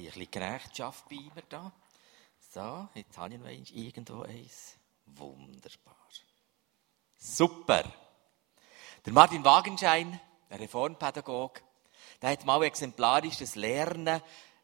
ein bisschen Knechtschaft bei mir da. So, jetzt habe ich noch irgendwo eins. Wunderbar. Super. Der Martin Wagenschein, der Reformpädagoge, der hat mal exemplarisch das Lernen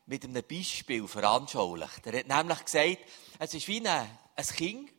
mit einem Beispiel veranschaulicht. Er hat nämlich gesagt, es ist wie ein, ein Kind.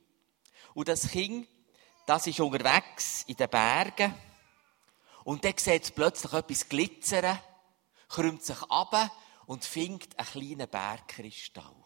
Und das Kind, das ist unterwegs in den Bergen. Und dann sieht es plötzlich etwas glitzern, krümmt sich ab und findet einen kleinen Bergkristall.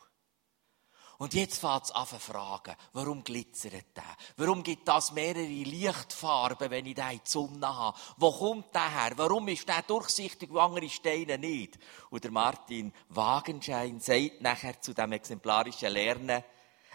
Und jetzt fängt es an zu fragen, warum glitzert der? Warum gibt das mehrere Lichtfarben, wenn ich den in die Sonne habe? Wo kommt der her? Warum ist der durchsichtig und andere Steine nicht? Und der Martin Wagenschein sagt nachher zu dem exemplarischen Lernen,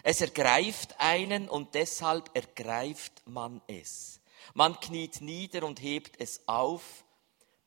es ergreift einen und deshalb ergreift man es. Man kniet nieder und hebt es auf.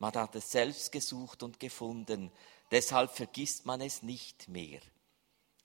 Man hat es selbst gesucht und gefunden. Deshalb vergisst man es nicht mehr.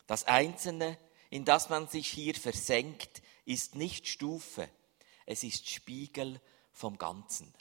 Das Einzelne, in das man sich hier versenkt, ist nicht Stufe, es ist Spiegel vom Ganzen.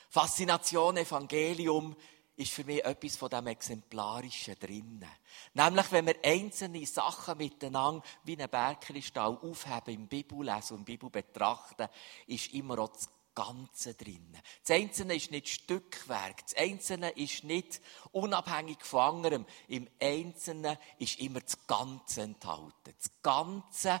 Faszination Evangelium ist für mich etwas von dem Exemplarischen drinnen. Nämlich, wenn wir einzelne Sachen miteinander wie einen Bergkristall aufheben, im Bibellesen und im Bibel betrachten, ist immer auch das Ganze drin. Das Einzelne ist nicht Stückwerk. Das Einzelne ist nicht unabhängig von anderem. Im Einzelnen ist immer das Ganze enthalten. Das Ganze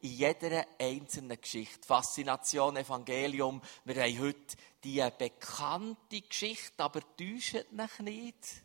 in jeder einzelnen Geschichte. Faszination, Evangelium. Wir haben heute die bekannte Geschichte, aber täuscht nicht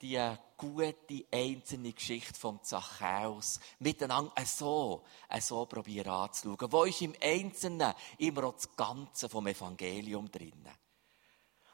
die gute einzelne Geschichte vom Zachäus miteinander so, so probieren anzuschauen. Wo ist im Einzelnen immer auch das Ganze vom Evangelium drin?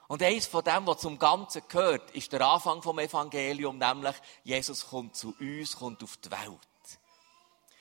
Und eins von dem, was zum Ganzen gehört, ist der Anfang vom Evangelium, nämlich Jesus kommt zu uns, kommt auf die Welt.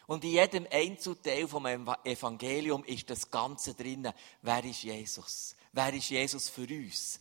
Und in jedem Einzelteil vom Evangelium ist das Ganze drin. Wer ist Jesus? Wer ist Jesus für uns?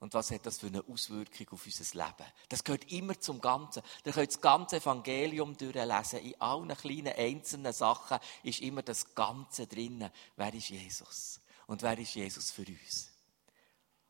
Und was hat das für eine Auswirkung auf unser Leben? Das gehört immer zum Ganzen. Ihr könnt das ganze Evangelium durchlesen. In allen kleinen einzelnen Sachen ist immer das Ganze drin. Wer ist Jesus? Und wer ist Jesus für uns?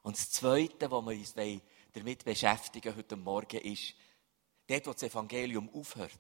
Und das Zweite, was wir uns damit beschäftigen heute Morgen, ist, dort, wo das Evangelium aufhört.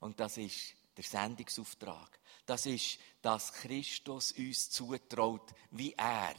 Und das ist der Sendungsauftrag. Das ist, dass Christus uns zutraut, wie er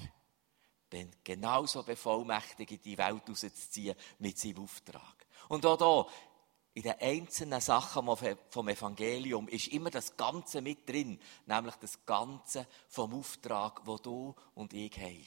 bin genauso bevollmächtigt, in die Welt rauszuziehen mit seinem Auftrag. Und auch hier, in den einzelnen Sachen vom Evangelium ist immer das Ganze mit drin, nämlich das Ganze vom Auftrag, wo du und ich haben.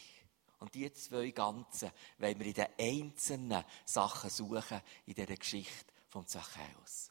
Und die zwei Ganzen wollen wir in den einzelnen Sachen suchen, in dieser Geschichte vom Zachäus.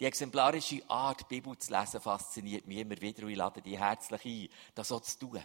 Die exemplarische Art, die Bibel zu lesen, fasziniert mich immer wieder und ich lade dich herzlich ein, das so zu tun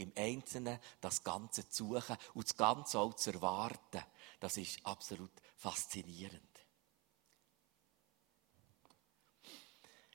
im Einzelnen das Ganze zu suchen und das Ganze auch zu erwarten, das ist absolut faszinierend.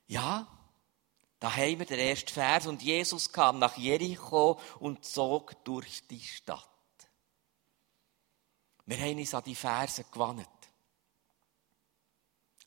Ja, da haben wir den ersten Vers und Jesus kam nach Jericho und zog durch die Stadt. Wir haben uns an die Verse gewandt.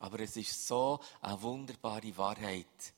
Aber es ist so eine wunderbare Wahrheit.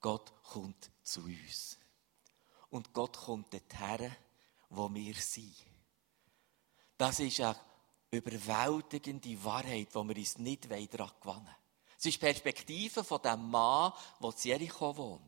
Gott kommt zu uns. Und Gott kommt dorthin, wo wir sind. Das ist eine überwältigende Wahrheit, wo wir uns nicht daran gewinnen Es ist die Perspektive von dem Mann, der in Jericho wohnt.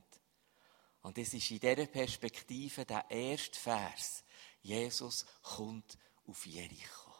Und es ist in dieser Perspektive der erste Vers. Jesus kommt auf Jericho.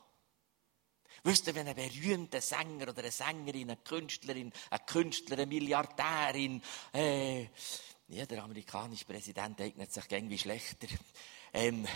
Wisst ihr, wenn ein berühmter Sänger oder eine Sängerin, eine Künstlerin, ein Künstler, eine Milliardärin, äh, ja, der amerikanische Präsident eignet sich irgendwie schlechter. Ähm,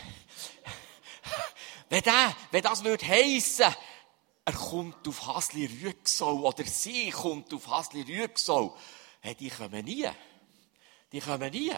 wenn, der, wenn das würde heissen, er kommt auf Hasli Rüegsau oder sie kommt auf Hasli Rüegsau, hey, die kommen nie. Die kommen nie.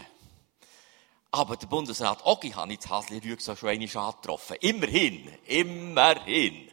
Aber der Bundesrat Ogi hat jetzt Hasli Rüegsau schon einmal angetroffen. Immerhin, immerhin.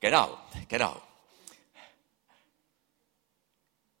Genau, genau.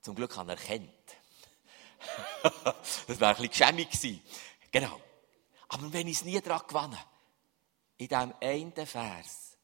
Zum Glück hat er erkannt. Das wäre ein bisschen geschämig gewesen. Genau. Aber wenn ich es nie daran gewanne, in diesem einen Vers,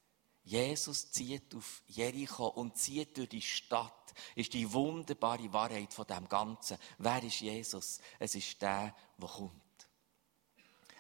Jesus zieht auf Jericho und zieht durch die Stadt, ist die wunderbare Wahrheit von dem Ganzen. Wer ist Jesus? Es ist der, der kommt.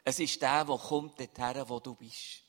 Es ist der, der kommt dorthin, wo du bist.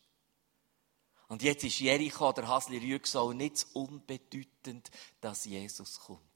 Und jetzt ist Jericho oder Hasli Rüegsau nicht unbedeutend, dass Jesus kommt.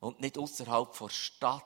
Und nicht außerhalb der Stadt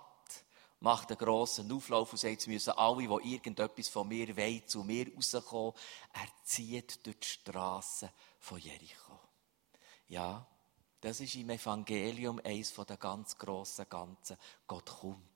macht einen grossen Auflauf und sagt, jetzt müssen alle, die irgendetwas von mir wollen, zu mir rauskommen. Er zieht durch die Straßen von Jericho. Ja, das ist im Evangelium eines der ganz grossen Ganzen. Gott kommt.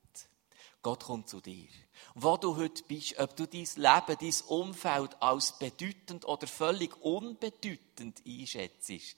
Gott kommt zu dir. Wo du heute bist, ob du dein Leben, dein Umfeld als bedeutend oder völlig unbedeutend einschätzt,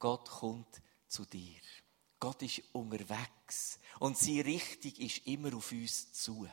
Gott kommt zu dir. Gott ist unterwegs und seine Richtung ist immer auf uns zu.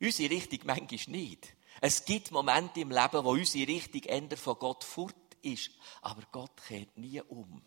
Unsere Richtung manchmal nicht. Es gibt Momente im Leben, wo unsere Richtung eher von Gott fort ist, aber Gott kehrt nie um.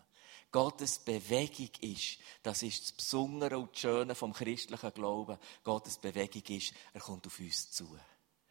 Gottes Bewegung ist, das ist das Besondere und das Schöne vom christlichen Glauben, Gottes Bewegung ist, er kommt auf uns zu.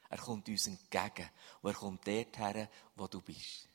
Er kommt uns entgegen und er kommt dort her, wo du bist.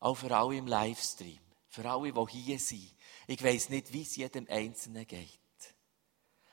Auch für alle im Livestream, für alle, die hier sind. Ich weiß nicht, wie es jedem Einzelnen geht.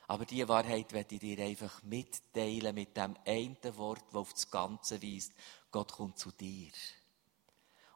Aber diese Wahrheit werde ich dir einfach mitteilen mit dem einen Wort, das auf das Ganze weist. Gott kommt zu dir.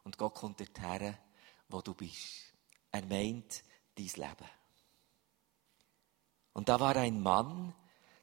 Und Gott kommt dorthin, wo du bist. Er meint dein Leben. Und da war ein Mann,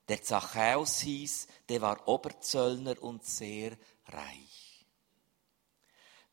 der Zachäus hieß, der war Oberzöllner und sehr reich.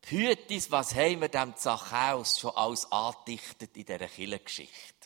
Hütis, was haben wir dem Zachäus schon alles angedichtet in dieser Kirchengeschichte?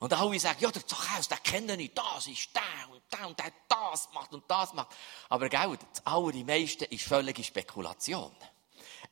Und alle sagen, ja, der Zachäus, den kenne ich, das ist der und der und der das macht und das macht. Aber gell, das allermeiste ist völlige Spekulation.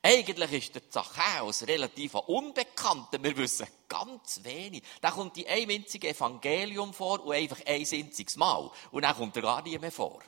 Eigentlich ist der Zachäus relativ unbekannter. Wir wissen ganz wenig. Da kommt in einem einzigen Evangelium vor und einfach ein einziges Mal. Und dann kommt er gar nie mehr vor.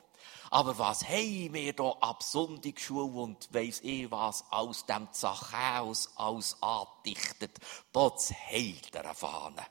Aber was haben wir da ab Sonntagsschule und weiss ich was aus dem Zachäus aus andichtet? Potz heilt er Fahne.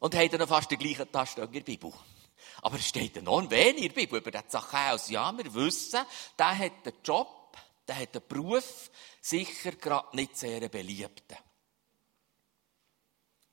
Und er noch fast den gleichen Tasten in der Bibel. Aber es steht enorm wenig in der Bibel über den Zachäus. Ja, wir wissen, der hat den Job der hat einen Beruf, sicher gerade nicht sehr beliebten.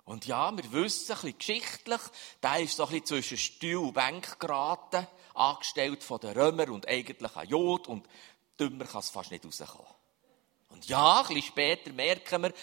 Und ja, wir wissen, ein bisschen geschichtlich, der ist so ein bisschen zwischen Stuhl und Bank geraten, angestellt von den Römern und eigentlich ein Jod und dümmer kann es fast nicht rauskommen. Und ja, ein bisschen später merken wir,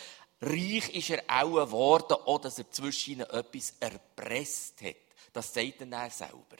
reich ist er auch geworden, auch dass er zwischen ihnen etwas erpresst hat. Das sagt er selber.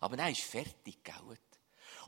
Aber dann ist fertig, gell?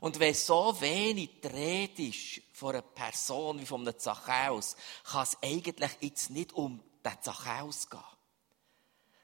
Und wenn so wenig Rede ist von einer Person wie von einem Zachäus, kann es eigentlich jetzt nicht um den Zachäus gehen.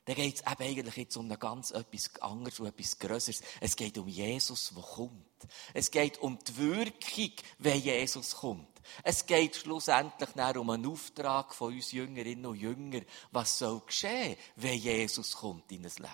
Dann geht es eben eigentlich jetzt um ganz etwas anderes und etwas Größeres. Es geht um Jesus, der kommt. Es geht um die Wirkung, wenn Jesus kommt. Es geht schlussendlich um einen Auftrag von uns Jüngerinnen und Jüngern. Was soll geschehen, wenn Jesus kommt in das Leben?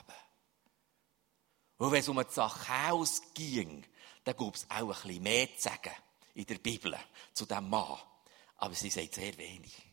Und wenn es um einen Zachäus ging, da gibt es auch ein bisschen mehr zu sagen in der Bibel zu diesem Mann. Aber sie sagt sehr wenig.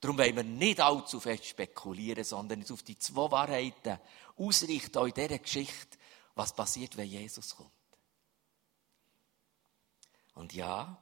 Darum wollen wir nicht allzu fest spekulieren, sondern uns auf die zwei Wahrheiten ausrichten, auch in dieser Geschichte, was passiert, wenn Jesus kommt. Und ja,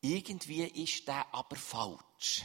irgendwie ist der aber falsch.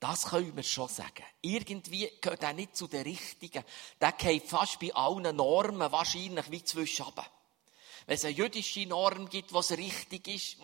Das können wir schon sagen. Irgendwie gehört er nicht zu den Richtigen. Der geht fast bei allen Normen wahrscheinlich wie zwischen wenn es eine jüdische Norm gibt, was richtig ist,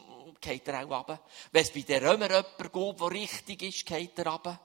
geht er auch runter. Wenn es bei den Römern jemanden gibt, der richtig ist, geht er runter.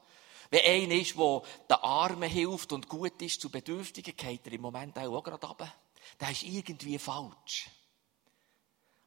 Wenn einer ist, der den Armen hilft und gut ist zu Bedürftigen, geht er im Moment auch, gerade runter. Das ist irgendwie falsch.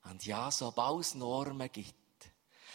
Und ja, sobald es Normen gibt,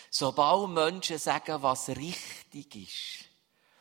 sobald Menschen sagen, was richtig ist,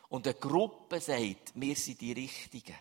und eine Gruppe sagt, wir sind die Richtigen,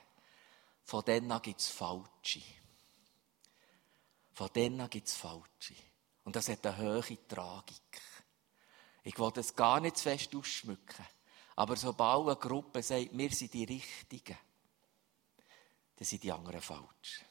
von denen gibt es Falsche. Von denen gibt es Falsche. Und das hat eine hohe Tragik. Ich will das gar nicht zu fest ausschmücken. Aber sobald eine Gruppe sagt, wir sind die Richtigen, dann sind die anderen falsch.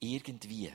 Irgendwie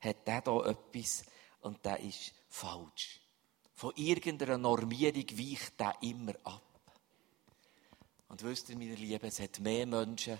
hat der da etwas und der ist falsch. Von irgendeiner Normierung weicht der immer ab. Und wisst ihr, meine Lieben, es hat mehr Menschen,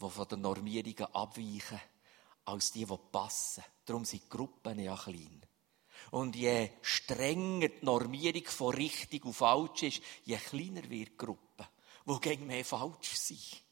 die von den Normierungen abweichen, als die, die passen. Darum sind die Gruppen ja klein. Und je strenger die Normierung von richtig und falsch ist, je kleiner wird die Gruppe, wo gegen mehr falsch sind.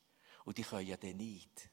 Und die können ja dann nicht.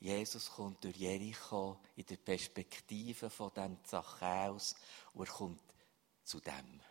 Jesus kommt durch Jericho in der Perspektive von dem Zachäus und er kommt zu dem.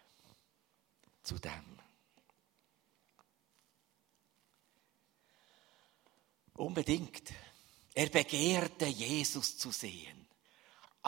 Zu dem. Unbedingt. Er begehrte, Jesus zu sehen.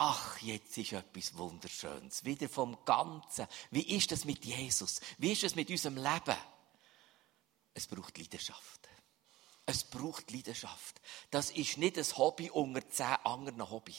Ach, jetzt ist etwas Wunderschönes. Wieder vom Ganzen. Wie ist das mit Jesus? Wie ist es mit unserem Leben? Es braucht Leidenschaft. Es braucht Leidenschaft. Das ist nicht ein Hobby unter zehn anderen Hobby.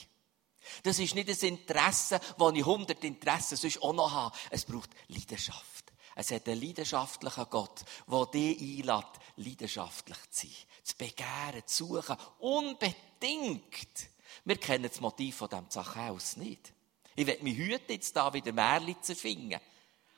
Das ist nicht ein Interesse, wo ich hundert Interessen sonst auch noch habe. Es braucht Leidenschaft. Es hat einen leidenschaftlichen Gott, der dich einlädt, leidenschaftlich zu sein. Zu begehren, zu suchen. Unbedingt. Wir kennen das Motiv von diesem Zachäus nicht. Ich werde mich hüten, jetzt da wieder Märchen zu finden.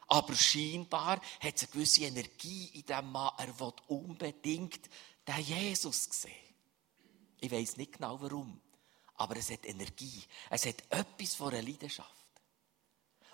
Aber scheinbar hat es eine gewisse Energie in diesem Mann. Er will unbedingt den Jesus sehen. Ich weiß nicht genau warum. Aber es hat Energie. Es hat etwas von einer Leidenschaft.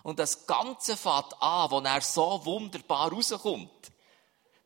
Und das Ganze fängt an, wo er so wunderbar rauskommt.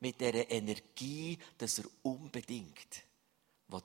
Mit der Energie, dass er unbedingt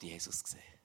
Jesus sehen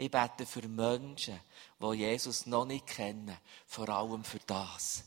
Ich bete für Menschen, die Jesus noch nicht kennen, vor allem für das.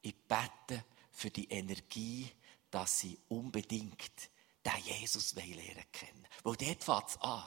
Ich bete für die Energie, dass sie unbedingt den Jesus lernen kennen. Weil dort fängt es an.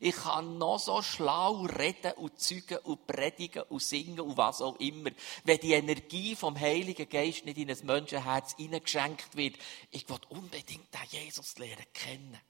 Ich kann noch so schlau reden und zeugen und predigen und singen und was auch immer. Wenn die Energie vom Heiligen Geist nicht in ein Menschenherz hineingeschenkt wird, ich will unbedingt den Jesus lernen kennen.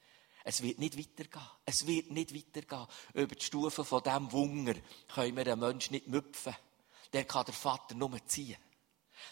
Es wird nicht weitergehen. Es wird nicht weitergehen. Über die Stufe von diesem Wunder können wir einen Menschen nicht müpfen. Der kann der Vater nur ziehen.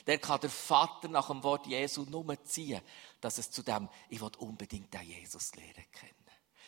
Der kann der Vater nach dem Wort Jesu nur ziehen, dass es zu dem, ich will unbedingt den Jesus lernen kennen.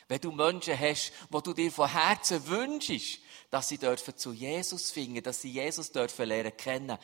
Wenn du Menschen hast, wo du dir von Herzen wünschst, dass sie dürfen zu Jesus finden, dass sie Jesus dürfen lernen kennen,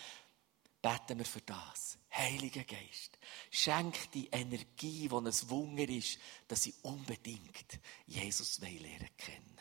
beten wir für das. Heiliger Geist, schenk die Energie, die ein Wunder ist, dass sie unbedingt Jesus lernen kennen.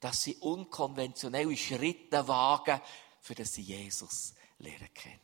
Dass sie unkonventionelle Schritte wagen, für dass sie Jesus lernen kennen.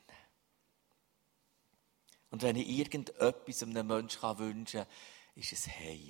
Und wenn ich irgendetwas einem Menschen wünschen kann, ist es Heil.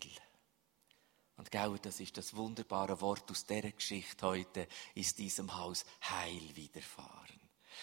Und genau das ist das wunderbare Wort aus dieser Geschichte heute, ist diesem Haus Heil widerfahren.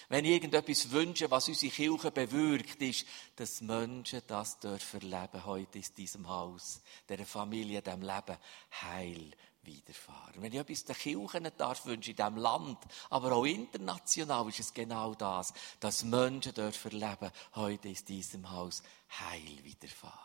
Wenn ich irgendetwas wünsche, was unsere Kirche bewirkt, ist, dass Menschen das dürfen erleben heute in diesem Haus, der Familie, dem Leben Heil widerfahren. Wenn ich etwas der Kirche nicht darf wünschen in diesem Land, aber auch international ist es genau das, dass Menschen dürfen erleben heute in diesem Haus Heil widerfahren.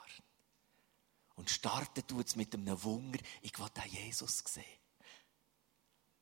Und starten tut es mit einem Wunder, ich will den Jesus sehen.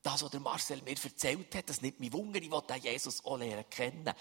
Das, was der Marcel mir erzählt hat, das nimmt mich Wunder, ich will Jesus auch lernen kennen.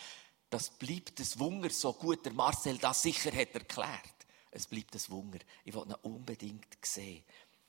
Das bleibt das Wunder, so gut der Marcel das sicher hat erklärt. Es bleibt das Wunder. Ich will ihn unbedingt sehen.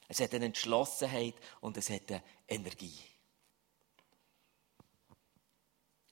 Es hat eine Entschlossenheit und es hat eine Energie.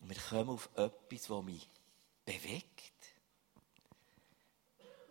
Und wir kommen auf etwas, das mich bewegt.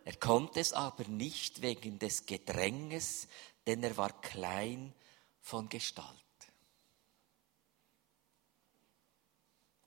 Er konnte es aber nicht wegen des Gedränges, denn er war klein von Gestalt.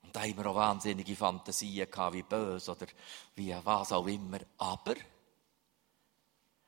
Und da haben wir auch wahnsinnige Fantasien gehabt, wie böse oder wie was auch immer. Aber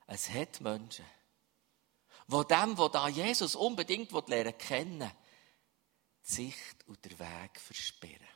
es hat Menschen, wo dem, wo da Jesus unbedingt lernen kennen, die Sicht und der Weg versperren.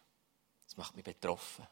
Das macht mich betroffen.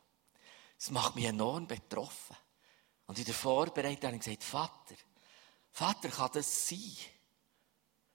Das macht mich enorm betroffen. Und in der Vorbereitung habe ich gesagt, Vater, Vater, kann das sein,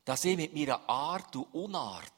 dass ich mit meiner Art und Unart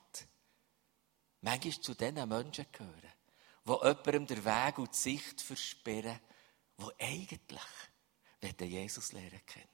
manchmal zu diesen Menschen gehöre, die jemandem den Weg und die Sicht versperren, die eigentlich Jesus lernen kennen.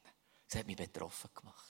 Das hat mich betroffen gemacht.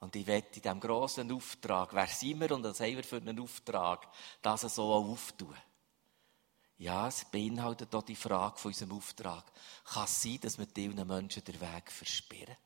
Und ich werde in diesem grossen Auftrag, wer sind wir und was haben wir für einen Auftrag, das so auftun. Ja, es beinhaltet auch die Frage von unserem Auftrag. Kann es sein, dass wir diesen Menschen den Weg versperren?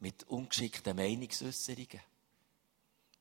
Mit ungeschickten Meinungsäußerungen?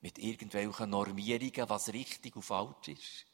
Mit irgendwelchen Normierungen, was richtig und falsch ist?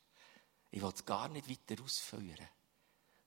Ich will es gar nicht weiter ausführen.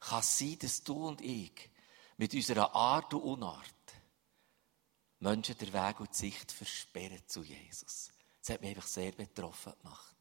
Kann es sein, dass du und ich mit unserer Art und Unart Menschen den Weg und die Sicht versperren zu Jesus? Das hat mich einfach sehr betroffen gemacht.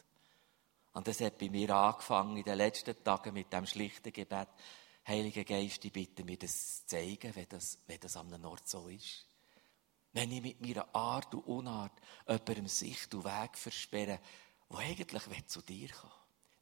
Und das hat bei mir angefangen in den letzten Tagen mit dem schlichten Gebet. Heiliger Geist, ich bitte mir das zu zeigen, wenn das, wenn das an einem Ort so ist. Wenn ich mit meiner Art und Unart jemandem Sicht und Weg versperre, wo eigentlich zu dir kommen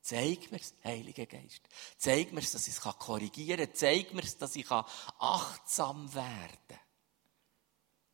Zeig mir es, Heiliger Geist. Zeig mir es, dass ich es korrigieren kann. Zeig mir es, dass ich achtsam werden kann.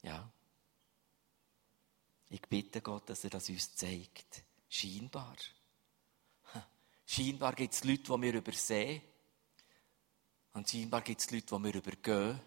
Ja. Ich bitte Gott, dass er das uns zeigt. Scheinbar. Scheinbar gibt es Leute, die wir übersehen. Und scheinbar gibt es Leute, die wir übergehen.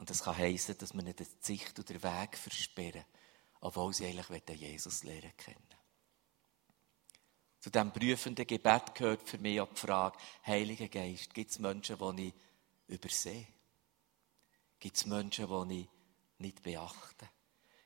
Und das kann heißen, dass wir nicht die Sicht oder den Weg versperren, obwohl sie eigentlich Jesus lernen kennen. Zu diesem prüfenden Gebet gehört für mich auch die Frage, Heiliger Geist, gibt es Menschen, die ich übersehe? Gibt es Menschen, die ich nicht beachte?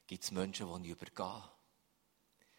Gibt es Menschen, die ich übergehe?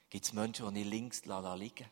Gibt es Menschen, die ich links liegen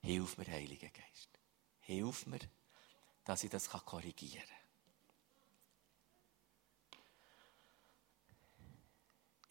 Hilf mir, Heiliger Geist. Hilf mir, dass ich das korrigieren kann.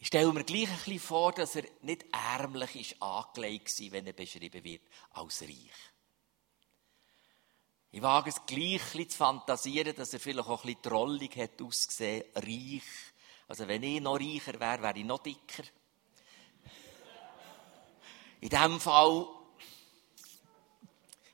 Ich stelle mir gleich ein bisschen vor, dass er nicht ärmlich ist angelegt war, wenn er beschrieben wird als reich. Ich wage es gleich ein zu fantasieren, dass er vielleicht auch ein bisschen trollig hat ausgesehen, reich. Also wenn ich noch reicher wäre, wäre ich noch dicker. In diesem Fall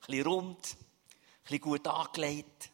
ein bisschen rund, ein bisschen gut angelegt.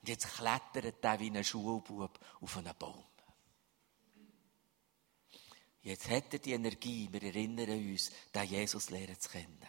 Und jetzt klettert er wie ein Schulbub auf einen Baum. Jetzt hat er die Energie, wir erinnern uns, den Jesus lernen zu kennen.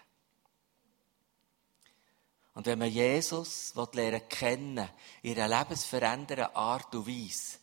Und wenn man Jesus lernen kennen, in einer lebensverändernden Art und Weise,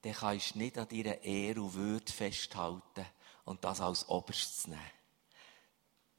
dann kannst du nicht an deiner Ehre und Würde festhalten und das als Oberstes nehmen.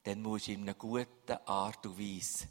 Dann musst du in einer guten Art und Weise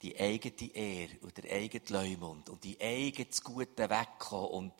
die eigene Ehre und der eigene Leumund und die eigene Gute wegkommen und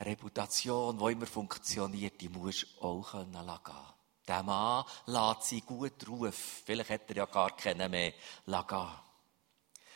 Reputation, die immer funktioniert, die muss auch können gehen. Der Mann lässt sie gut rufen. Vielleicht hat er ja gar keinen mehr gehen.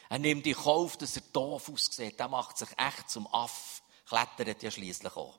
Er nimmt in Kauf, dass er doof aussieht. Der macht sich echt zum Aff. Klettert ja schließlich auch.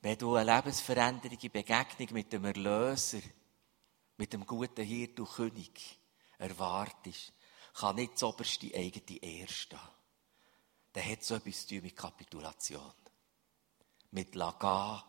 Wenn du eine lebensveränderliche Begegnung mit dem Erlöser, mit dem guten Hirt und König erwartest, kann nicht das oberste eigene Ehre stehen dann hat so etwas zu tun mit Kapitulation. Mit Lagan,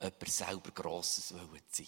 jemand selber Grosses wollen sein.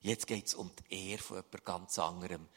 Jetzt geht es um die Ehre von jemand ganz anderem,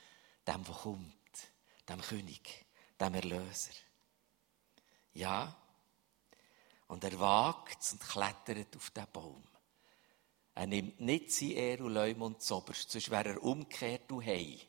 dem, der kommt, dem König, dem Erlöser. Ja, und er wagt und klettert auf den Baum. Er nimmt nicht seine Ehre und Leumund zoberst, sonst wäre er umgekehrt und hei.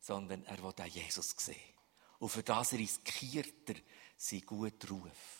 Sondern er will auch Jesus sehen. Und für das riskiert er seinen guten Ruf.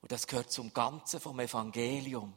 Und das gehört zum Ganzen vom Evangelium.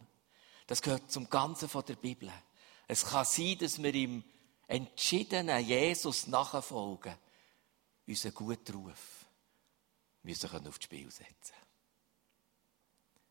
Das gehört zum Ganzen von der Bibel. Es kann sein, dass wir im entschiedenen Jesus nachfolgen, unseren guten Ruf müssen können aufs Spiel setzen.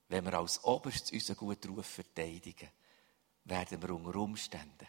Wenn wir als Oberst unseren guten Ruf verteidigen, werden wir unter Umständen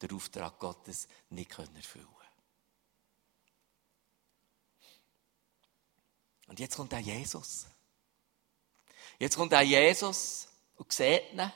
den Auftrag Gottes nicht erfüllen können. Und jetzt kommt auch Jesus. Jetzt kommt auch Jesus und sieht ihn. Das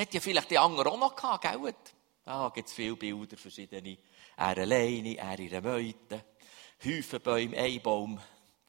hätte ja vielleicht die anderen auch noch gehabt, gell? Da gibt es viele Bilder, verschiedene. Er alleine, er einer Meute, Häufen Bäume, ein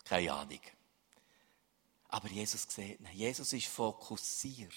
keine Ahnung. Aber Jesus sieht ihn. Jesus ist fokussiert.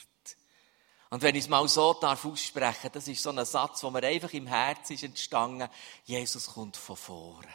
Und wenn ich es mal so darf aussprechen, das ist so ein Satz, der mir einfach im Herzen ist entstanden. Jesus kommt von vorne.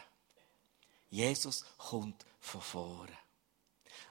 Jesus kommt von vorne.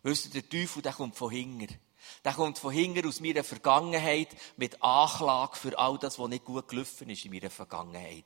Wisst ihr, der Teufel, der kommt von hinten. Der kommt von hinten aus meiner Vergangenheit mit Anklage für all das, was nicht gut gelaufen ist in meiner Vergangenheit.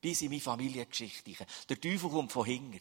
Bis in meine Familiengeschichte. Der Teufel kommt von hinten.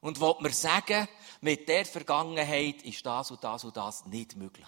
Und will mir sagen, mit der Vergangenheit ist das und das und das nicht möglich.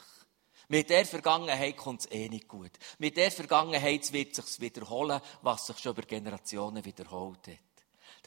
Mit der Vergangenheit kommt es eh nicht gut. Mit der Vergangenheit wird es sich wiederholen, was sich schon über Generationen wiederholt hat.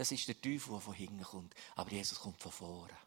Das ist der Teufel, der von hinten kommt. Aber Jesus kommt von vorne.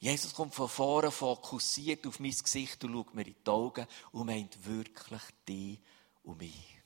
Jesus kommt von vorne, fokussiert auf mein Gesicht und schaut mir in die Augen und meint wirklich dich und mich.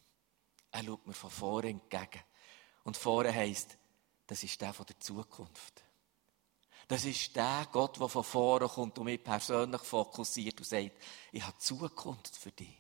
Er schaut mir von vorne entgegen. Und vorne heisst, das ist der von der Zukunft. Das ist der Gott, der von vorne kommt und mich persönlich fokussiert und sagt, ich habe Zukunft für dich.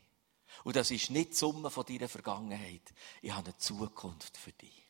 Und das ist nicht die Summe von deiner Vergangenheit. Ich habe eine Zukunft für dich.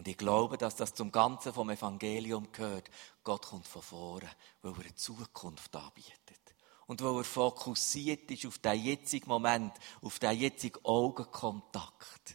Und ich glaube, dass das zum Ganzen vom Evangelium gehört. Gott kommt von vorne, weil er eine Zukunft anbietet. Und weil er fokussiert ist auf den jetzigen Moment, auf den jetzigen Augenkontakt.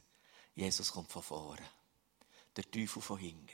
Jesus kommt von vorne. Der Teufel von hinten.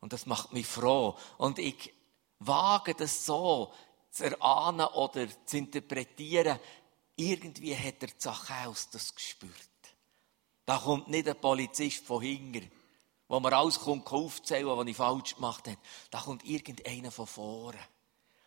Und das macht mich froh. Und ich wage das so zu erahnen oder zu interpretieren. Irgendwie hat der Zachäus das gespürt. Da kommt nicht ein Polizist von hinten, wo man alles kommt, aufzählen, was ich falsch gemacht habe. Da kommt irgendeiner von vorne.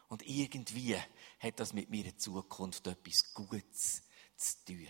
Und irgendwie hat das mit meiner Zukunft etwas Gutes zu tun.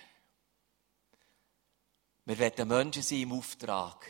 Wir werden Menschen sein im Auftrag,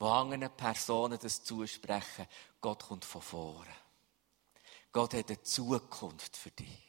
die anderen Personen das zusprechen. Gott kommt von vorne. Gott hat eine Zukunft für dich.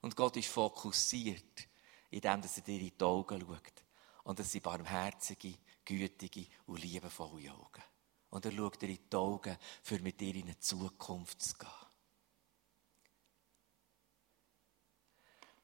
Und Gott ist fokussiert, indem er dir in die Augen schaut. Und es sind barmherzige, gütige und liebevolle Augen. Und er schaut dir in die Augen, für mit dir in eine Zukunft zu gehen.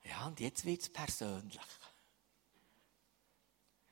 Ja, und jetzt wird es persönlich.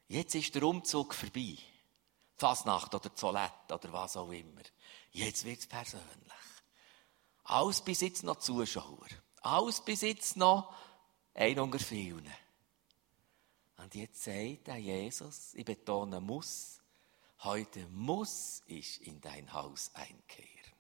Jetzt ist der Umzug vorbei. Fasnacht oder Zollett oder was auch immer. Jetzt wird es persönlich. Alles bis jetzt noch Zuschauer. Alles bis jetzt noch ein unter vielen. Und jetzt sagt der Jesus, ich betone muss, heute muss ich in dein Haus einkehren.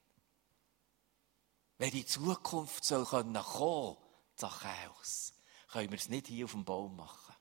Wenn die Zukunft soll kommen können, Zachäus, können wir es nicht hier auf dem Baum machen.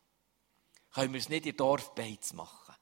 Können wir es nicht in Dorfbeiz machen.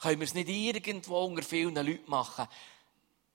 Können wir es nicht irgendwo unter vielen Leuten machen.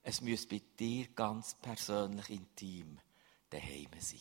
Es muss bei dir ganz persönlich intim daheim sein.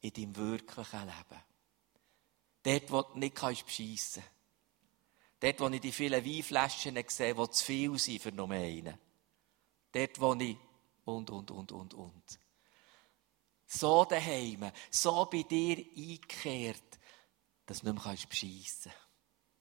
In deinem wirklichen Leben. Dort, wo du nicht beschissen kannst. Dort, wo ich die vielen Weinflaschen sehe, die zu viel sind für nur einen. Dort, wo ich und, und, und, und, und so daheim, so bei dir eingekehrt, dass du nicht mehr beschissen kannst.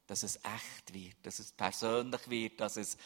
Dass es echt wird, dass es persönlich wird, dass es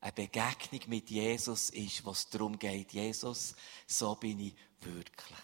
eine Begegnung mit Jesus ist, was darum geht. Jesus, so bin ich wirklich.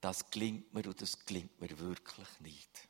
Das klingt mir und das klingt mir wirklich nicht.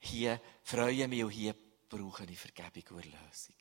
Hier freue ich mich und hier brauche ich Vergebung und Erlösung.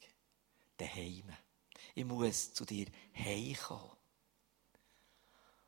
Daheim. Ich muss zu dir heimkommen.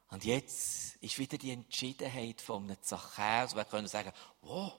Und jetzt ist wieder die Entschiedenheit von einem Zachäus. Wir können sagen, wow,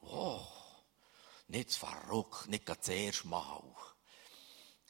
wow, nicht verrückt, nicht das erste Mal.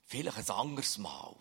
Vielleicht ein anderes Mal.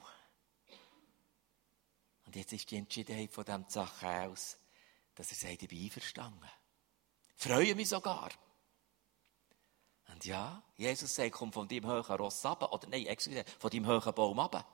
Und jetzt ist die Entschiedenheit von dem Zachäus, dass er sagt, ich bin einverstanden. Freue mich sogar. Und ja, Jesus sagt, komm von deinem hohen Ross ab. Oder nein, excuse, von deinem hohen Baum ab.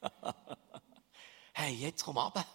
hey, jetzt komm ab.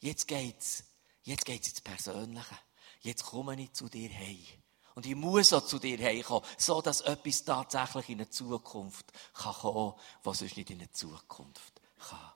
Jetzt geht's, jetzt geht's ins Persönliche. Jetzt komme ich zu dir hey. Und ich muss auch zu dir heimkommen, so dass etwas tatsächlich in eine Zukunft kann kommen, was sonst nicht in eine Zukunft kann.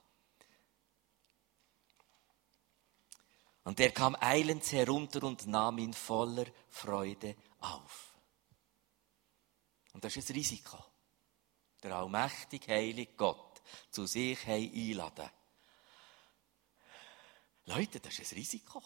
Und er kam eilends herunter und nahm ihn voller Freude auf. Und das ist ein Risiko. Der allmächtige, heilige Gott zu sich einladen. Leute, das ist ein Risiko.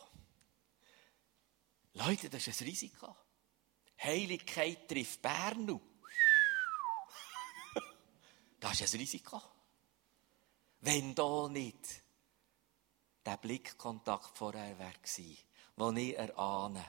Leute, das ist ein Risiko. Heiligkeit trifft Bern. Das ist ein Risiko. Wenn da nicht der Blickkontakt vorher war, wo ich erahne,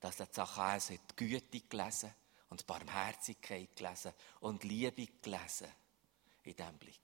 dass der Zachäus die Güte gelesen und Barmherzigkeit gelesen und Liebe gelesen in diesem Blick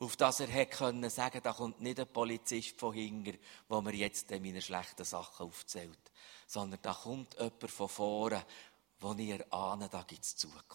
auf das er hätte können sagen, da kommt nicht ein Polizist von hinten, wo mir jetzt meine schlechten Sachen aufzählt, sondern da kommt jemand von vorne, wo ich erahne, da gibt es Zukunft.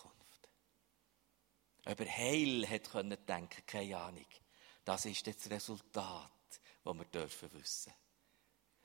Über Heil hätte können denken, keine Ahnung. Das ist das Resultat, das wir dürfen wissen.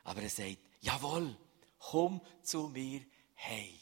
Aber er sagt, jawohl, komm zu mir hey.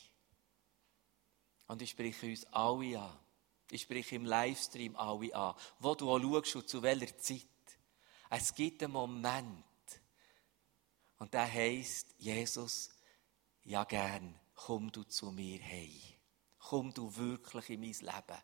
Und ich spreche uns alle an. Ich spreche im Livestream alle an, wo du auch schaust und zu welcher Zeit. Es gibt einen Moment, und der heißt Jesus, ja gern, komm du zu mir hey. Komm du wirklich in mein Leben.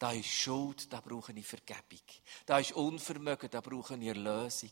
Da ist Schuld, da brauche ich Vergebung. Da ist Unvermögen, da brauche ich Erlösung.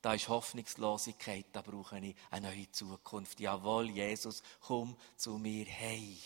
Da ist Hoffnungslosigkeit, da brauche ich eine neue Zukunft. Jawohl, Jesus, komm zu mir hey.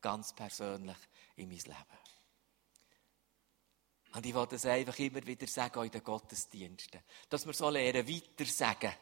ganz persönlich in mein Leben. Und ich wollte es einfach immer wieder sagen, auch in den Gottesdiensten. Dass wir so lernen, weiter sagen.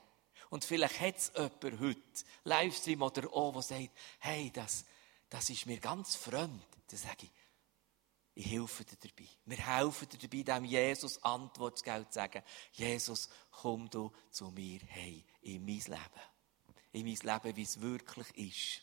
Und vielleicht hat es jemand heute, Livestream oder auch, der sagt, hey, das, das ist mir ganz fremd. Dann sage ich, ich helfe dir dabei. Wir helfen dir dabei, dem Jesus Antwort zu geben, zu sagen, Jesus, komm du zu mir hey, in mein Leben. In mein Leben, wie es wirklich ist.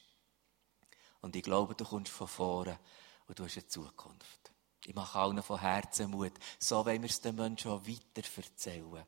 Und ich glaube, du kommst von vorne und du hast eine Zukunft. Ich mache allen von Herzen Mut. So wollen wir es den Menschen auch weiter erzählen.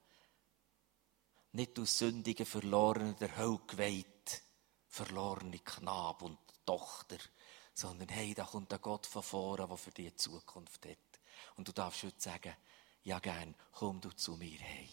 Nicht aus sündigen, verlorenen, der Hölle geweiht, verlorene Knab und Tochter, sondern hey, da kommt ein Gott von vorne, der für dich Zukunft hat. Und du darfst heute sagen, ja gern, komm du zu mir, hey.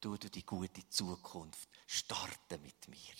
Du, du die gute Zukunft, starte mit mir.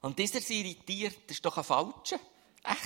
Und dieser ist irritiert, das ist doch ein Falscher. Ach,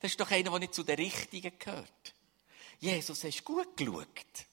das ist doch einer, der nicht zu den Richtigen gehört. Jesus, hast gut geschaut.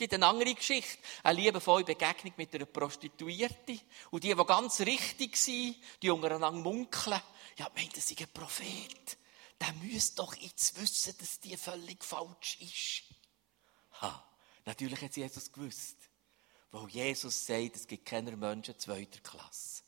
Gibt eine andere Geschichte. Eine liebevolle Begegnung mit einer Prostituierten. Und die, die ganz richtig sind, die untereinander munkeln. Ja, meint, das ist ein Prophet. Der müsste doch jetzt wissen, dass die völlig falsch ist. Ha, natürlich hat Jesus gewusst. Weil Jesus sagt, es gibt keine Menschen zweiter Klasse.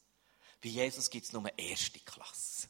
Bei Jesus gibt es nur erste Klasse.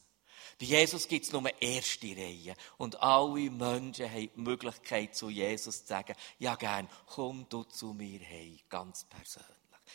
Bei Jesus gibt es nur erste Reihe. Und alle Menschen haben die Möglichkeit, zu Jesus zu sagen, ja gern, komm du zu mir hey, ganz persönlich.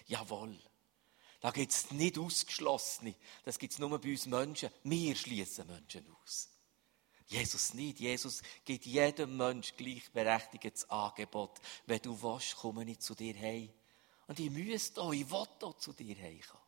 Jawohl. Da gibt es nicht Ausgeschlossene. Das gibt es nur bei uns Menschen. Wir schließen Menschen aus. Jesus nicht. Jesus gibt jedem Menschen gleichberechtigtes Angebot. Wenn du willst, komme ich zu dir hey. Und ich müsste auch, ich will auch zu dir heimkommen.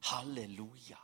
Halleluja.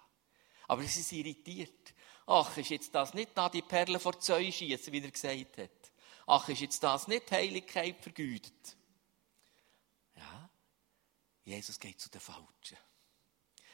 Aber sie sind irritiert. Ach, ist jetzt das nicht da die Perle vor Zeu schießen, wie er gesagt hat? Ach, ist jetzt das nicht Heiligkeit vergütet? Ja, Jesus geht zu den Falschen.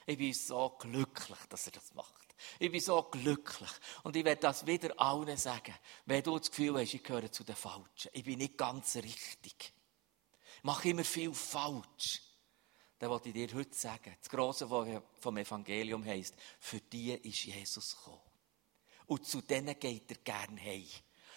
Ich bin so glücklich, dass er das macht. Ich bin so glücklich. Und ich werde das wieder allen sagen. Wenn du das Gefühl hast, ich gehöre zu den Falschen. Ich bin nicht ganz richtig. Ich mache immer viel falsch dann wollte ich dir heute sagen, das Grosse vom Evangelium heisst, für die ist Jesus gekommen. Und zu denen geht er gern heim,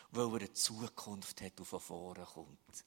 weil er eine Zukunft hat und von vorne kommt.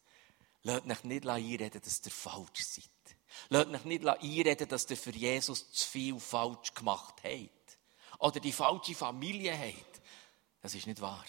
Lasst euch nicht einreden, dass ihr falsch seid. Lasst euch nicht einreden, dass ihr für Jesus zu viel falsch gemacht habt. Oder die falsche Familie habt. Das ist nicht wahr.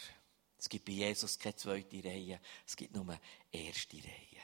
Es gibt bei Jesus keine zweite Reihe, es gibt nur eine erste Reihe.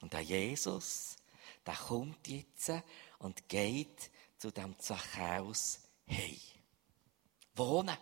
Und der Jesus, der kommt jetzt und geht zu dem Zachäus hey. Wohnen.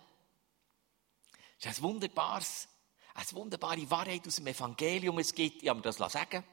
Das ist ein wunderbares, eine wunderbare Wahrheit aus dem Evangelium. Es gibt, ich habe mir das sagen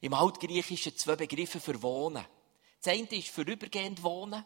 im Altgriechischen zwei Begriffe für Wohnen. Das eine ist vorübergehend Wohnen.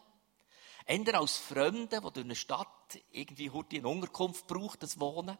Änder als Fremde, die durch eine Stadt irgendwie heute eine Unterkunft braucht, das Wohnen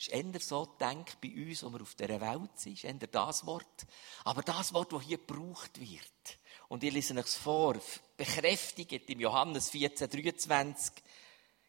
ist eher so denkt bei uns, wo wir auf dieser Welt sind, ist eher das Wort. Aber das Wort, das hier gebraucht wird. Und ich lese es vor, bekräftigt im Johannes 14, 23.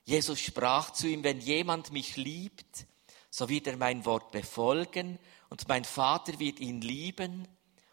Jesus sprach zu ihm, wenn jemand mich liebt, so wird er mein Wort befolgen und mein Vater wird ihn lieben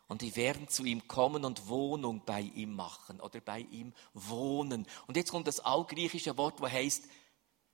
und die werden zu ihm kommen und Wohnung bei ihm machen oder bei ihm wohnen. Und jetzt kommt das allgriechische Wort, wo heißt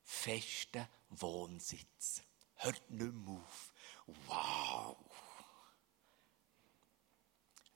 fester Wohnsitz hört nicht mehr auf. Wow!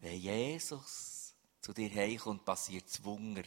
Wenn Jesus zu dir heimkommt, passiert das Wunder,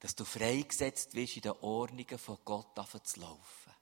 dass du freigesetzt wirst, in den Ordnungen von Gott zu laufen.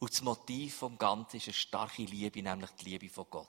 Und das Motiv vom Ganzen ist eine starke Liebe, nämlich die Liebe von Gott.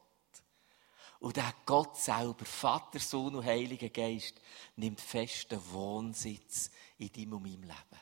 Und der Gott selber, Vater, Sohn und Heiliger Geist, nimmt festen Wohnsitz in deinem und meinem Leben.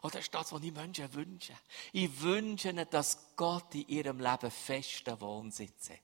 Und das ist das, was ich Menschen wünsche. Ich wünsche ihnen, dass Gott in ihrem Leben festen Wohnsitz hat.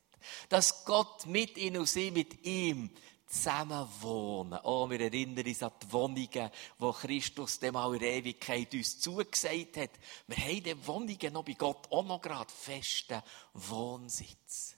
Dass Gott mit ihnen und sie mit ihm zusammen wohnen. Oh, wir erinnern uns an die Wohnungen, wo Christus dem auch in Ewigkeit uns zugesagt hat. Wir haben die Wohnungen noch bei Gott auch noch gerade festen Wohnsitz.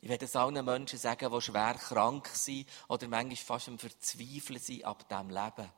Ich werde es allen Menschen sagen, die schwer krank sind oder manchmal fast am Verzweifeln sind ab diesem Leben.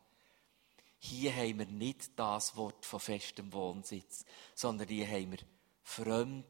Hier haben wir nicht das Wort von festem Wohnsitz, sondern hier haben wir fremd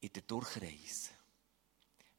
in der Durchreise.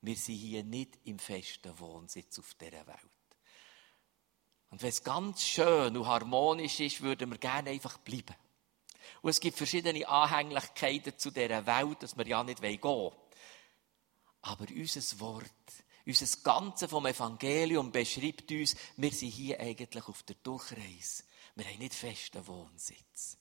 Wir sind hier nicht im festen Wohnsitz auf dieser Welt. Und wenn es ganz schön und harmonisch ist, würden wir gerne einfach bleiben. Und es gibt verschiedene Anhänglichkeiten zu dieser Welt, dass wir ja nicht gehen wollen. Aber unser Wort, unser Ganze vom Evangelium beschreibt uns, wir sind hier eigentlich auf der Durchreise. Wir haben nicht festen Wohnsitz.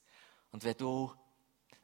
Und wenn du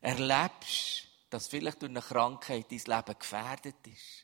erlebst, dass vielleicht durch eine Krankheit dein Leben gefährdet ist,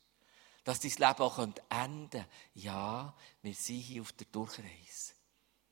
dass dein Leben auch enden könnte, ja, wir sind hier auf der Durchreise.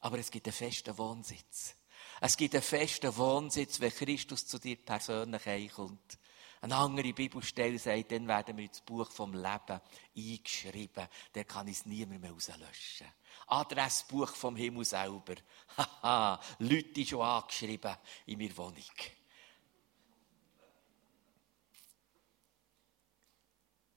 Aber es gibt einen festen Wohnsitz. Es gibt einen festen Wohnsitz, wenn Christus zu dir persönlich einkommt. Eine andere Bibelstelle sagt, dann werden wir ins Buch vom Leben eingeschrieben. Der kann es niemand mehr rauslöschen. Adressbuch vom Himmel selber. Haha, Leute schon angeschrieben in meiner Wohnung.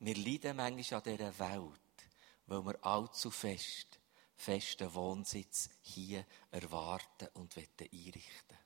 Wir leiden manchmal an dieser Welt, weil wir allzu fest festen Wohnsitz hier erwarten und einrichten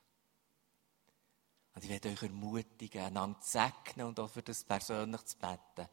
Und ich werde euch ermutigen, einander zu segnen und auch für das persönlich zu beten.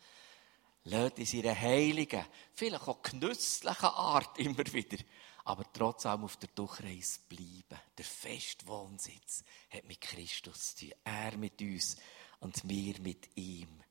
Lasst in ihrer heiligen, vielleicht auch genüsslichen Art immer wieder, aber trotzdem auf der Durchreise bleiben. Der feste Wohnsitz hat mit Christus zu tun. Er mit uns und wir mit ihm.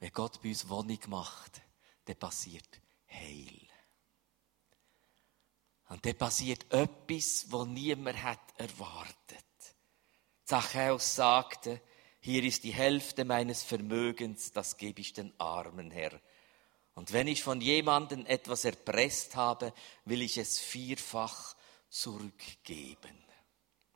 Wenn Gott bei uns Wohnung macht, dann passiert Heil. Und dann passiert etwas, was niemand hat erwartet. Zachäus sagte, hier ist die Hälfte meines Vermögens, das gebe ich den Armen, Herr. Und wenn ich von jemandem etwas erpresst habe, will ich es vierfach zurückgeben.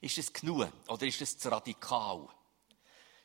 Ist es genug oder ist es zu radikal?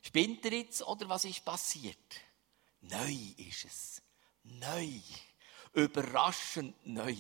Spinnt er jetzt oder was ist passiert? Neu ist es. Neu. Überraschend neu.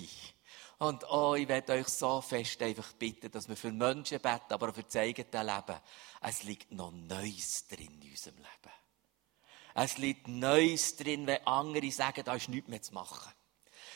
Und oh, ich werde euch so fest einfach bitten, dass wir für Menschen beten, aber für das eigene Leben. Es liegt noch Neues drin in unserem Leben. Es liegt Neues drin, wenn andere sagen, da ist nichts mehr zu machen.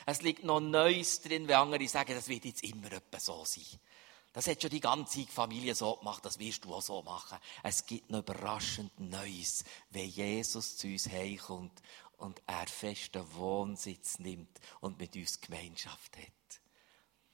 Es liegt noch Neues drin, wenn andere sagen, das wird jetzt immer etwa so sein. Das hat schon die ganze Familie so gemacht, das wirst du auch so machen. Es gibt noch überraschend Neues, wenn Jesus zu uns heimkommt und er festen Wohnsitz nimmt und mit uns Gemeinschaft hat.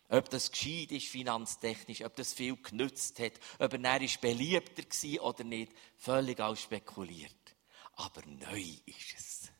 Ob das gescheit ist, finanztechnisch, ob das viel genützt hat, ob er ist beliebter war oder nicht, völlig alles spekuliert. Aber neu ist es.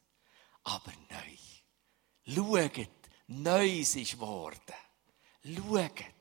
Aber neu. Schaut, Neues ist geworden. Schaut.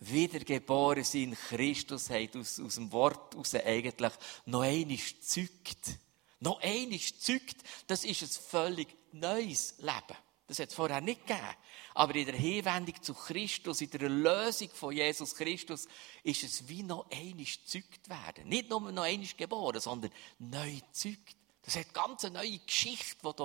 Wiedergeboren sind Christus hat aus, aus dem Wort heraus eigentlich noch einiges zückt. Noch einiges zückt. Das ist ein völlig neues Leben. Das hat es vorher nicht gegeben. Aber in der Hinwendung zu Christus, in der Erlösung von Jesus Christus, ist es wie noch einiges gezeugt werden. Nicht nur noch einiges geboren, sondern neu gezeugt. Das hat ganz eine neue Geschichte, die hier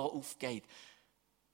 aufgeht.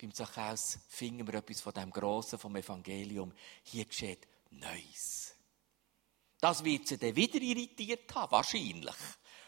Beim Zachäus finden wir etwas von dem Grossen, vom Evangelium. Hier geschieht Neues. Das wird sie dann wieder irritiert haben, wahrscheinlich.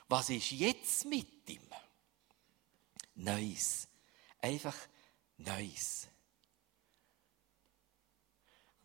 Was ist jetzt mit ihm? Neues. Einfach Neues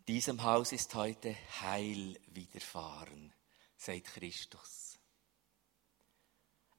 diesem Haus ist heute Heil widerfahren, sagt Christus.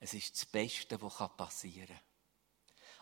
Es ist das Beste, was passieren kann.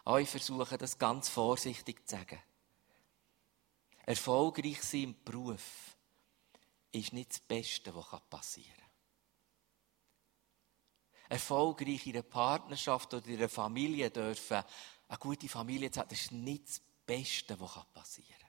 Auch ich versuche, das ganz vorsichtig zu sagen. Erfolgreich sein im Beruf ist nicht das Beste, was passieren kann. Erfolgreich in einer Partnerschaft oder in einer Familie dürfen, eine gute Familie zu haben, das ist nicht das Beste, was passieren kann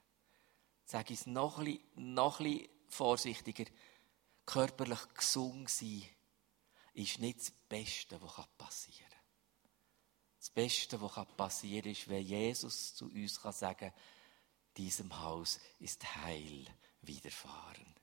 sage ich es noch bisschen, noch vorsichtiger, körperlich gesund sein, ist nicht das Beste, was passieren kann. Das Beste, was passieren kann, ist, wenn Jesus zu uns sagen kann diesem Haus ist Heil widerfahren.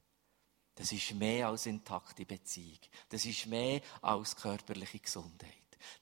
Das ist mehr als intakte Beziehung. Das ist mehr als körperliche Gesundheit.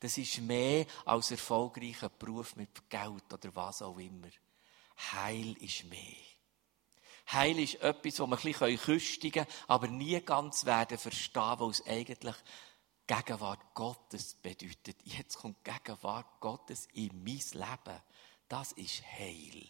Das ist mehr als erfolgreicher Beruf mit Geld oder was auch immer. Heil ist mehr. Heil ist etwas, das wir ein bisschen küstigen können, aber nie ganz werden verstehen, weil es eigentlich Gegenwart Gottes bedeutet. Jetzt kommt Gegenwart Gottes in mein Leben. Das ist Heil.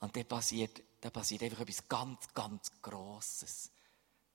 Und da passiert, da passiert einfach etwas ganz, ganz Grosses.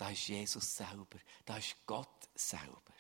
Da ist Jesus selber. Da ist Gott selber.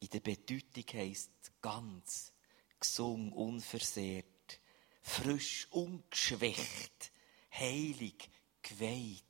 In der Bedeutung heisst ganz, gesund, unversehrt, frisch, ungeschwächt, heilig, geweiht.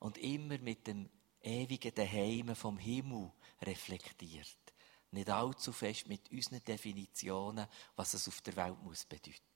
Und immer mit dem ewigen Daheim vom Himmel reflektiert. Nicht allzu fest mit unseren Definitionen, was es auf der Welt muss bedeuten.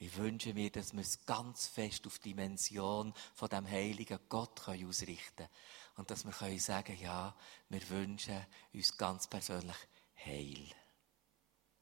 Ich wünsche mir, dass wir es ganz fest auf die Dimension von dem heiligen Gott ausrichten können. Und dass wir können sagen, ja, wir wünschen uns ganz persönlich Heil.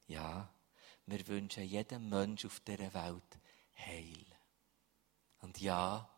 Ja, wir wünschen jedem Menschen auf dieser Welt Heil. Und ja,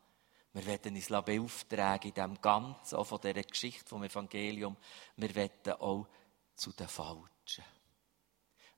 wir werden uns beauftragen in dem Ganzen, auch von dieser Geschichte vom Evangelium, wir werden auch zu den Falschen.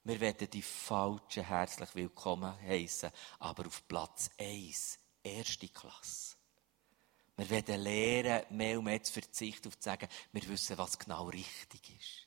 Wir werden die Falschen herzlich willkommen heißen, aber auf Platz 1, erste Klasse. Wir werden lernen, mehr und mehr zu verzichten auf zu sagen, wir wissen, was genau richtig ist.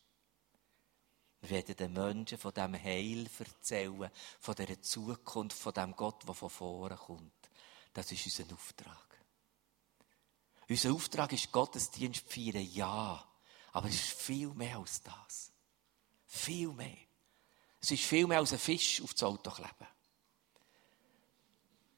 Wir werden den Menschen von dem Heil erzählen, von der Zukunft, von dem Gott, der von vorne kommt. Das ist unser Auftrag. Unser Auftrag ist Gottesdienst feiern, ja. Aber es ist viel mehr als das. Viel mehr. Es ist viel mehr als ein Fisch auf das Auto kleben.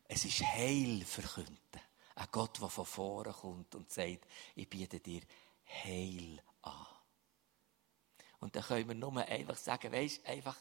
Es ist Heil verkünden. Ein Gott, der von vorne kommt und sagt, ich biete dir Heil an. Und dann können wir nur einfach sagen, weisst, einfach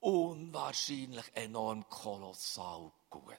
unwahrscheinlich enorm kolossal gut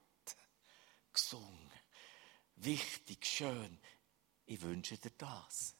gesungen wichtig, schön. Ich wünsche dir das.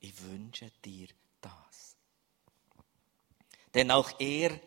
Ich wünsche dir. Denn auch er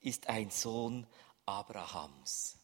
ist ein Sohn Abrahams.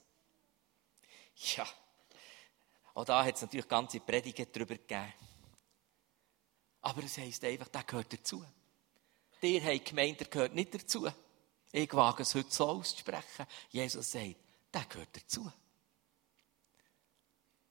Ja, auch da hat es natürlich ganze Predigen darüber gegeben. Aber es heisst einfach, der gehört dazu. Der hat gemeint, der gehört nicht dazu. Ich wage es heute so auszusprechen. Jesus sagt, der gehört dazu.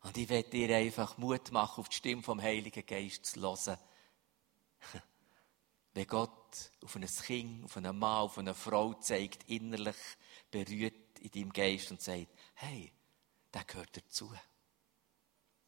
Und ich werde dir einfach Mut machen, auf die Stimme vom Heiligen Geist zu hören. Wenn Gott auf ein Kind, auf einen Mann, auf eine Frau zeigt, innerlich berührt in deinem Geist und sagt, hey, der gehört dazu.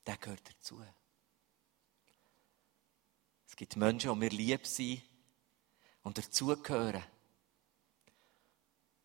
Der gehört dazu. Es gibt Menschen, die mir lieb sind und dazugehören.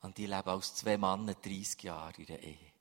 Und die leben als zwei Männer 30 Jahre in der Ehe.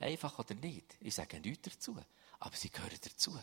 Einfach oder nicht. Ich sage nichts dazu. Aber sie gehören dazu.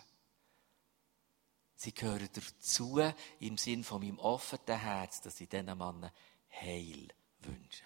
Sie gehören dazu im Sinn von meinem offenen Herz, dass ich diesen Mann Heil wünsche.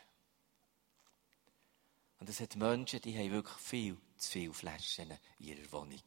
Und es hat Menschen, die haben wirklich viel zu viele Flaschen in ihrer Wohnung.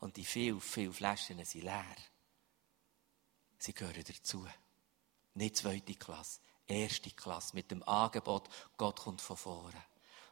Und die viel, viele Flaschen sind leer. Sie gehören dazu. Nicht zweite Klasse, erste Klasse mit dem Angebot, Gott kommt von vorne.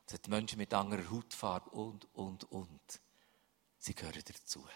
Es hat Menschen mit anderer Hautfarbe und, und, und. Sie gehören dazu.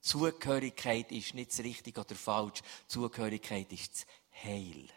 Zugehörigkeit ist nicht das richtig oder falsch. Zugehörigkeit ist das Heil.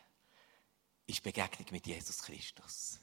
Ist Begegnung mit Jesus Christus.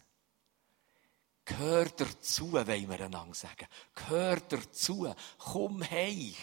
Gehör dazu, wollen wir einander sagen. Gehör dazu. Komm heim.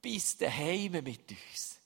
Bist daheim mit uns.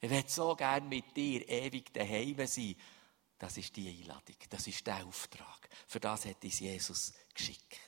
Ich will so gern mit dir ewig daheim sein. Das ist die Einladung. Das ist der Auftrag. Für das hat uns Jesus geschickt.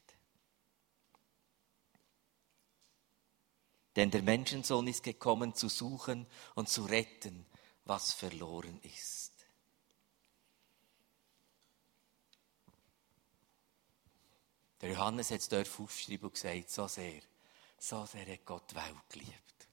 Denn der Menschensohn ist gekommen, zu suchen und zu retten, was verloren ist. Der Johannes hat es dort aufgeschrieben und gesagt, so sehr, so sehr hat Gott die Welt geliebt.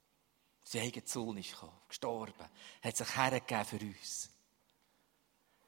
Sein eigener Sohn ist gekommen, gestorben, hat sich hergegeben für uns.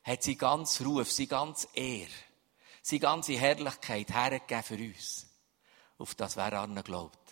Hat sein ganzes Ruf, sein ganzes Ehr seine ganze Herrlichkeit hergegeben für uns. Auf das, wer an glaubt,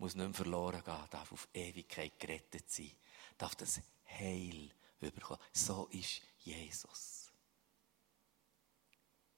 muss nicht mehr verloren gehen, darf auf Ewigkeit gerettet sein, darf das Heil überkommen. So ist Jesus.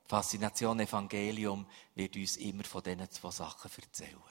Faszination Evangelium wird uns immer von diesen zwei Sachen erzählen.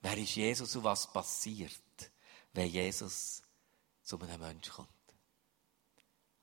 Wer ist Jesus und was passiert, wenn Jesus zu einem Menschen kommt?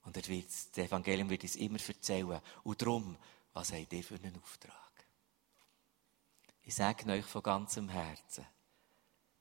Und er wird, das Evangelium wird uns immer erzählen. Und darum, was habt ihr für einen Auftrag? Ich sage euch von ganzem Herzen,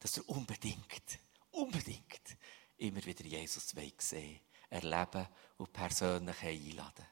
dass ihr unbedingt, unbedingt immer wieder Jesus sehen erleben und persönlich einladen.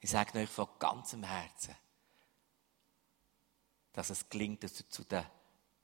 Ich sage euch von ganzem Herzen, dass es gelingt, dass ihr zu den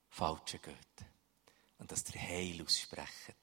Falschen geht. Und dass ihr Heil aussprecht.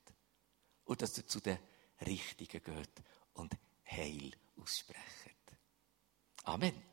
und dass ihr zu den Richtigen geht und Heil aussprecht. Amen.